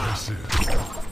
Impressive.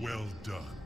Well done.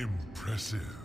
Impressive.